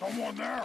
Someone there?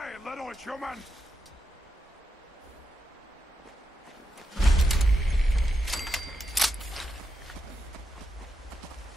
Let's little human!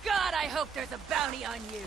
God, I hope there's a bounty on you.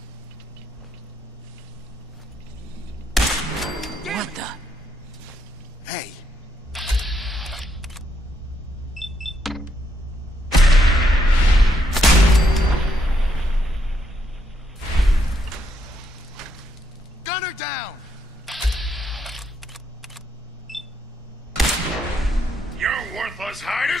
Worthless hide is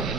mine!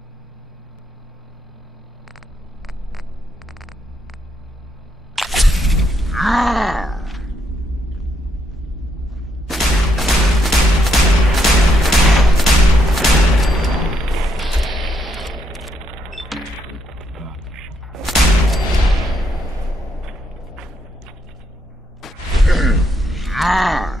二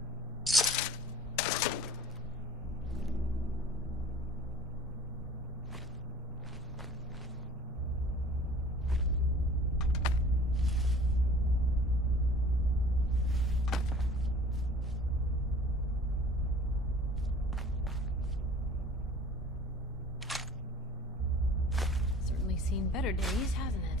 seen better days, hasn't it?